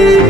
you.